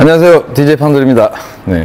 안녕하세요. DJ 판돌입니다. 네.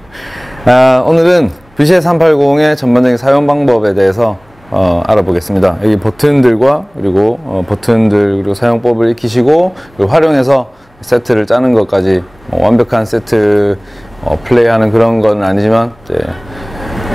아, 오늘은 BCS 380의 전반적인 사용 방법에 대해서 어, 알아보겠습니다. 여기 버튼들과 그리고 어, 버튼들 그리고 사용법을 익히시고 그리고 활용해서 세트를 짜는 것까지 어, 완벽한 세트 어, 플레이하는 그런 건 아니지만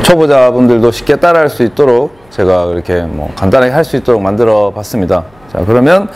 초보자분들도 쉽게 따라할 수 있도록 제가 이렇게 뭐 간단하게 할 수 있도록 만들어 봤습니다. 자, 그러면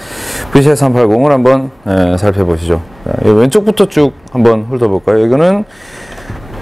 VCI 380을 한번 에, 살펴보시죠. 자, 이 왼쪽부터 쭉 한번 훑어볼까요? 이거는,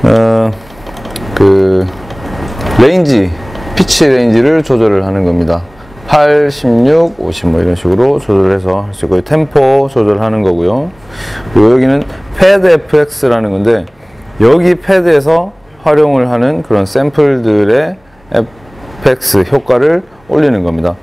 어, 그, range, pitch range를 조절을 하는 겁니다. 8, 16, 50 뭐 이런 식으로 조절해서 할 수 있고요. 템포 조절하는 거고요. 그리고 여기는 패드 FX라는 건데, 여기 패드에서 활용을 하는 그런 샘플들의 FX 효과를 올리는 겁니다.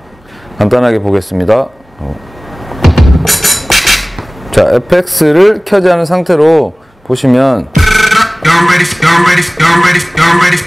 간단하게 보겠습니다. 어. 자, FX를 켜지 않은 상태로 보시면?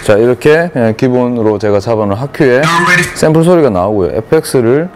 자 이렇게 기본으로 제가 잡아놓은 하큐에? 샘플 소리가 나오고요. FX를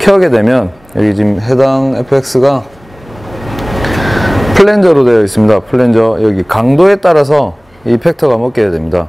켜게 되면 여기 지금 해당 FX가 플랜저로 되어 있습니다. 플랜저 여기 강도에 따라서 이 팩터가 먹게 됩니다.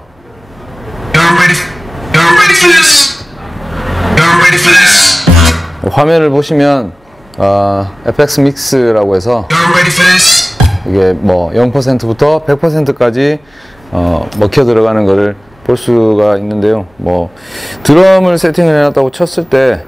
화면을 보시면 아, FX 믹스라고 해서? 이게 뭐 0%부터 100%까지 어, 먹혀 들어가는 것을 볼 수가 있는데요. 뭐 드럼을 세팅을 해놨다고 쳤을 때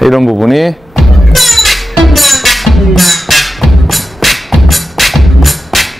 이런 부분이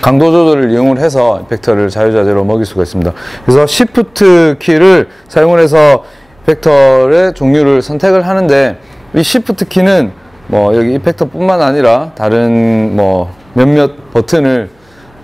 강도 조절을 이용을 해서 이펙터를 자유자재로 먹일 수가 있습니다. 그래서 Shift 키를 사용을 해서 이펙터의 종류를 선택을 하는데 이 Shift 키는 뭐 여기 이펙터뿐만 아니라 다른 뭐 몇몇 버튼을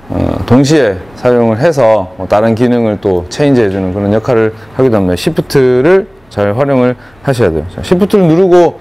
어, 동시에 사용을 해서 뭐 다른 기능을 또 체인지 해주는 그런 역할을 하기 때문에 Shift를 잘 활용을 하셔야 돼요. 자, Shift를 누르고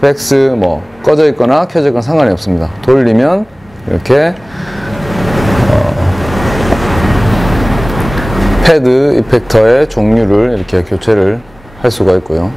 백스 뭐 꺼져 있거나 켜져 있거나 상관이 없습니다. 돌리면 이렇게 패드 이펙터의 종류를 이렇게 교체를 할 수가 있고요.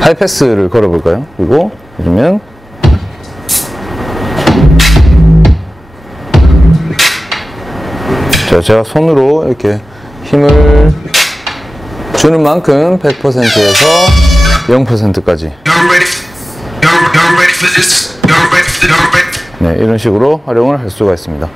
하이패스를 걸어볼까요? 그리고 그러면 자, 제가 손으로 이렇게 힘을 주는 만큼 100%에서 0%까지 네, 이런 식으로 활용을 할 수가 있습니다.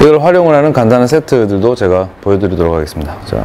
이걸 활용을 하는 간단한 세트들도 제가 보여드리도록 하겠습니다. 자,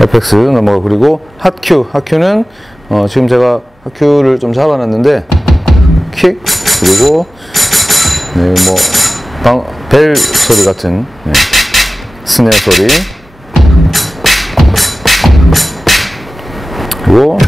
FX 넘어가 그리고 핫큐, 핫큐는 어, 지금 제가 핫큐를 좀 잡아놨는데 킥 그리고 네, 뭐 방, 벨 소리 같은 네, 스네어 소리 그리고?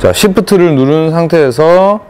자, 시프트를 누른 상태에서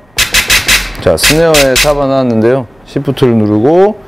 자, 스네어에 잡아놨는데요. 시프트를 누르고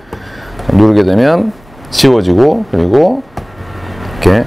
누르게 되면 지워지고 그리고 이렇게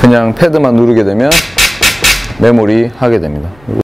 그냥 패드만 누르게 되면 메모리 하게 됩니다.